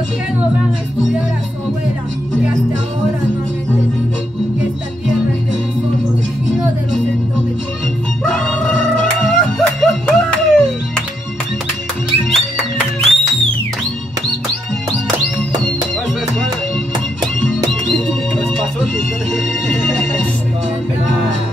¿Por qué no van a estudiar a su abuela que hasta ahora no han entendido que esta tierra es de nosotros y no de los endometrios?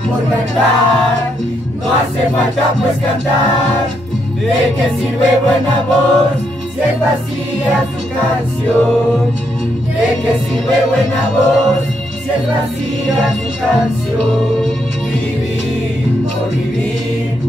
por cantar, no hace falta pues cantar, de que sirve buena voz si es vacía tu canción? ¿De qué sirve buena voz si vacía tu canción? Vivir por vivir,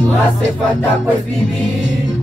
no hace falta pues vivir.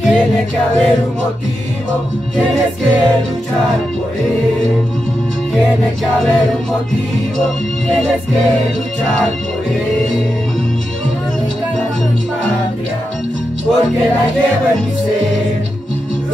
Tiene que haber un motivo, tienes que luchar por él. Tiene que haber un motivo, tienes que luchar por él. Mi patria, porque la llevo en mi ser.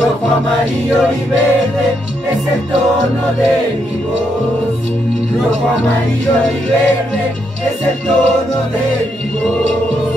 Rojo, amarillo y verde es el tono de mi voz. Rojo, amarillo y verde es el tono de mi voz.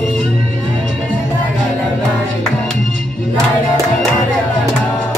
La, la, la, la, la. La, la, la, la, la.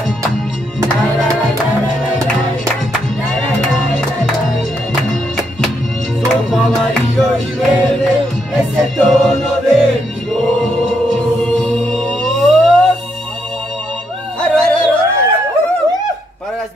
Rojo, amarillo y verde es el tono de mi voz.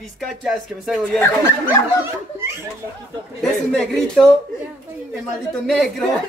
Bizcachas que me están oyendo. Es un negrito, el maldito negro.